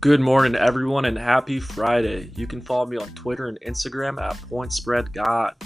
Good morning, everyone, and happy Friday. You can follow me on Twitter and Instagram at PointSpreadGod.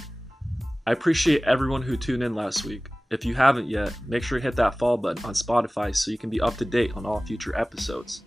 I appreciate everyone who tuned in last week. If you haven't yet, make sure to hit that follow button on Spotify so you can be up to date on all future episodes.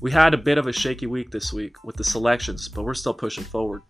We had a bit of a shaky week this week with the selections, but we're still pushing forward.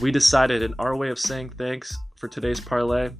We decided in our way of saying thanks for today's parlay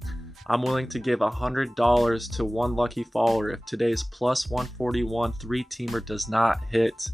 I'm willing to give $100 to one lucky follower if today's plus 141 three teamer does not hit.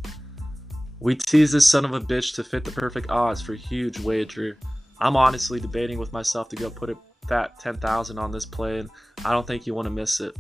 We tease this son of a bitch to fit the perfect odds for huge wager. I'm honestly debating with myself to go put a fat 10,000 on this play, and I don't think you want to miss it.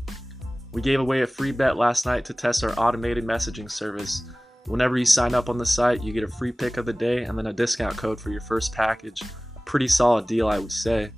We gave away a free bet last night to test our automated messaging service. Whenever you sign up on the site, you get a free pick of the day and then a discount code for your first package. Pretty solid deal, I would say.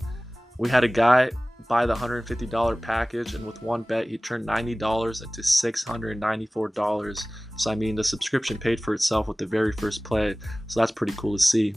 We had a guy buy the $150 package, and with one bet, he turned $90 into $694. So, I mean, the subscription paid for itself with the very first play. So, that's pretty cool to see.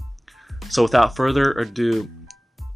So, without further ado,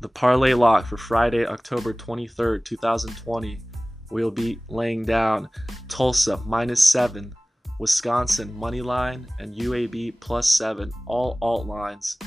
the parlay lock for Friday, October 23rd, 2020, we'll be laying down Tulsa minus 7, Wisconsin money line, and UAB plus 7, all alt lines.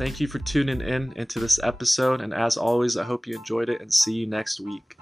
Thank you for tuning in into this episode, and as always, I hope you enjoyed it and see you next week.